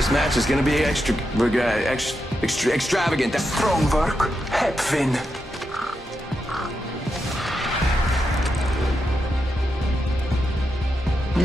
This match is gonna be extra, uh, extra, extra extravagant. Strong work, Hepvin.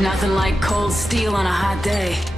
Nothing like cold steel on a hot day.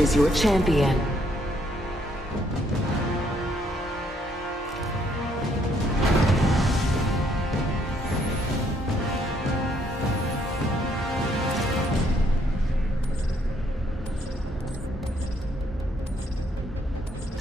Is your champion.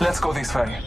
Let's go this way.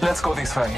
Let's go this way.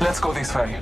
Let's go this way.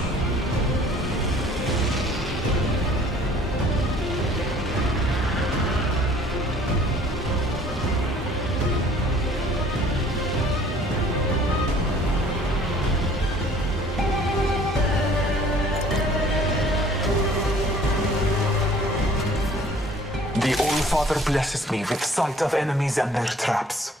All-Father blesses me with sight of enemies and their traps.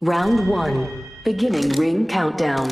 Round one. Beginning ring countdown.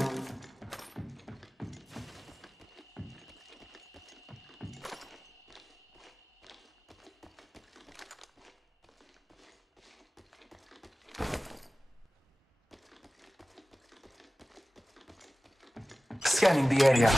Scanning the area.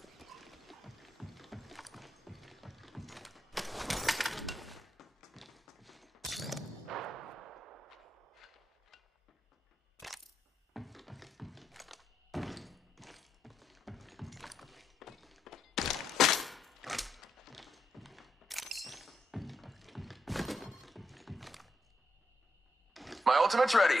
My ultimate's ready.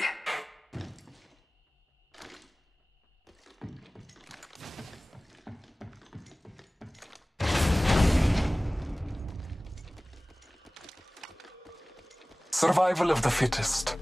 Survival of the fittest.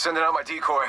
Sending out my decoy.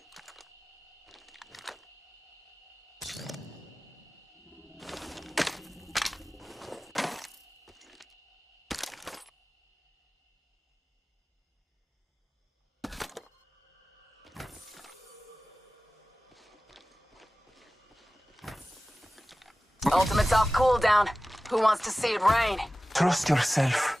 Ultimate's off cooldown. Who wants to see it rain? Trust yourself.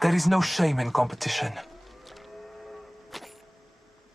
There is no shame in competition.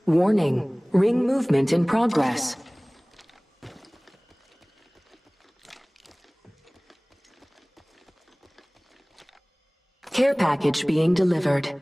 Warning. Ring movement in progress. Care package being delivered.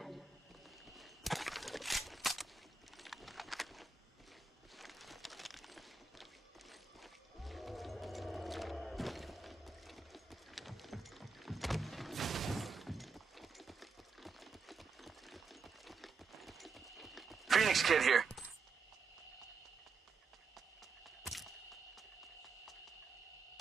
Phoenix Kit here.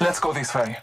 Let's go this way.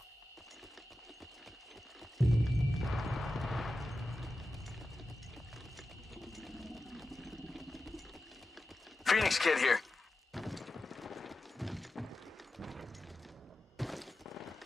Phoenix Kit here.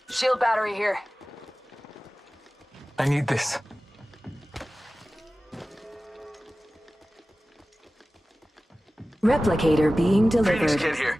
Shield battery here. I need this. Replicator being Phoenix delivered. Kit here.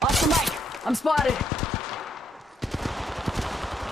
Off the mic. I'm spotted.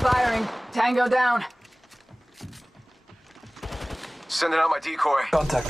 Firing. Tango down. Sending out my decoy. Contact.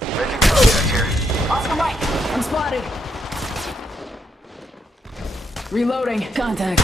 Making contact here. Off the mic. I'm spotted. Reloading. Contact.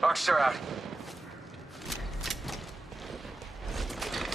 Arcstar out.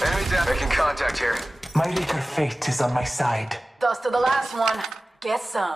Enemy down. Making contact here. My later fate is on my side. Dust to the last one. Get some.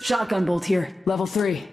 Shotgun bolt here. Level three.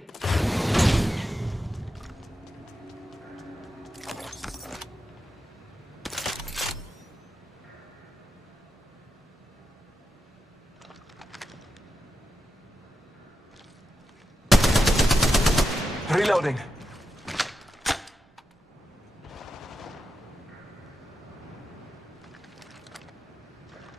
Reloading.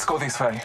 Let's go this way.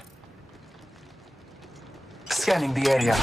Scanning the area.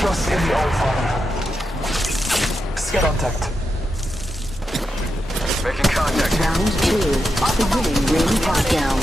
Trust in the All Father. Scan contact. Making contact here. Round two. Beginning ring countdown.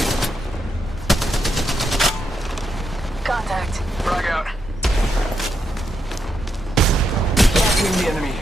Contact. Frag out. Tackling the enemy.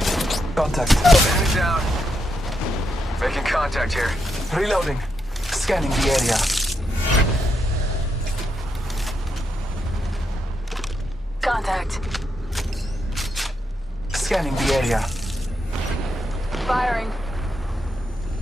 Contact. Enemy down. Making contact here. Reloading. Scanning the area. Contact. Scanning the area. Firing.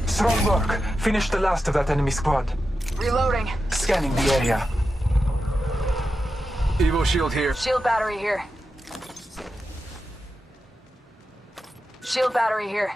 Strong work. Finish the last of that enemy squad. Reloading. Scanning the area. Evo shield here. Shield battery here. Shield battery here.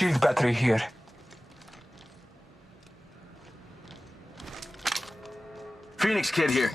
Shield battery here. Phoenix kit here.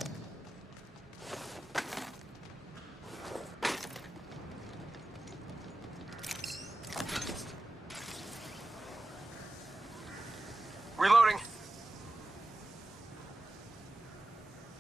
Reloading.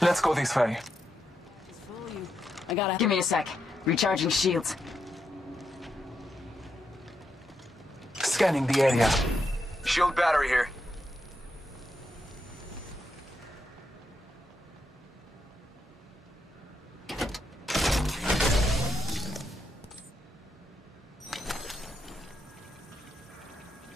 Let's go this way. I gotta. Give me a sec. Recharging shields. Scanning the area. Shield battery here.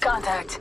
Contact.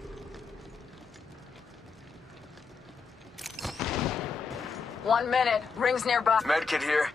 One minute. Rings nearby. Medkit here.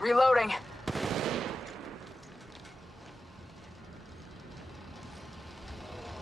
Reloading.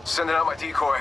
Sending out my decoy.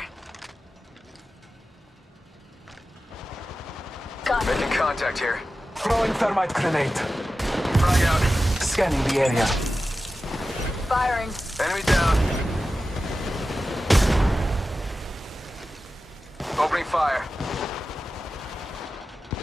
Contact. Making contact here. Throwing thermite grenade. Frag out. Scanning the area. Firing. Enemy down. Opening fire.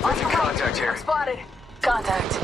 Making contact here. Spotted. Contact.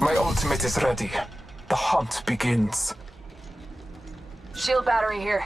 My ultimate is ready. The hunt begins. Shield battery here.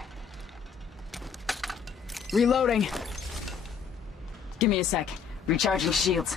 Reloading. Give me a sec. Recharging shields.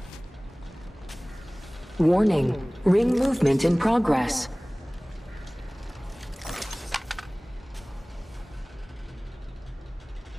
Warning. Ring movement in progress.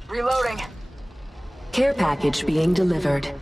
Reloading. Care package being delivered.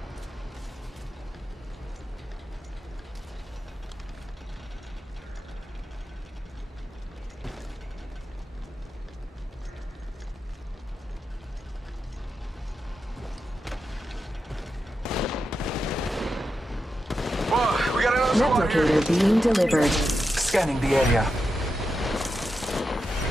Whoa, we got another squad here. Replicator being delivered. Scanning the area.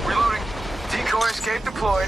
Reloading. Decoy escape deployed.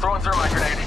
Throwing thermite grenade.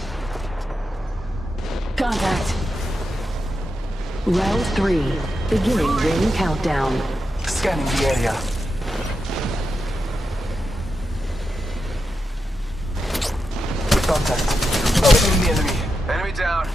Contact. Round three. Beginning ring countdown. Scanning the area. Contact. Enemy. Down.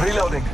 Reloading.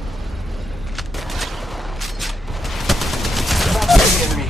Enemy.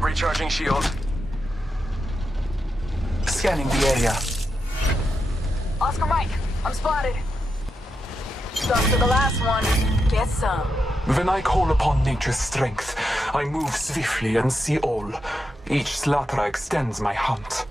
Recharging shield. Scanning the area. Oscar Mike, I'm spotted. Stuck to the last one. Get some. When I call upon nature's strength, I move swiftly and see all. Each slaughter extends my hunt.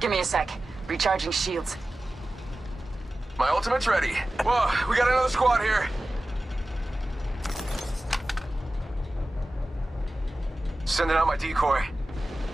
Give me a sec. Recharging shields. My ultimate's ready. Whoa, we got another squad here. Sending out my decoy.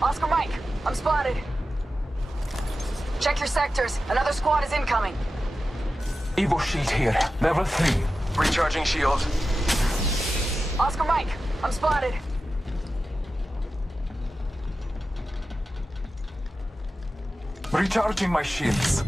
Oscar Mike, I'm spotted. Check your sectors. Another squad is incoming. Evo shield here. Level 3. Recharging shield. Oscar Mike, I'm spotted. Recharging my shields.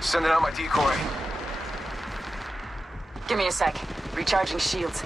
Sending out my decoy. Give me a sec. Recharging shields.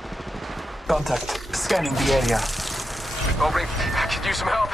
Contact. Scanning the area. Opening. Could use some help.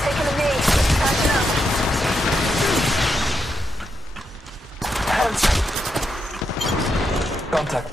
Taking a knee. Patching up. Hands. Contact.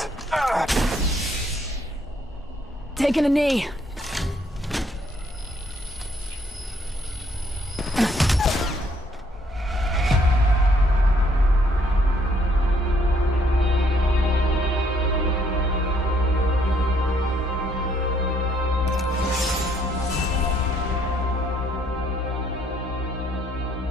Taking a knee.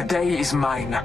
The day is mine.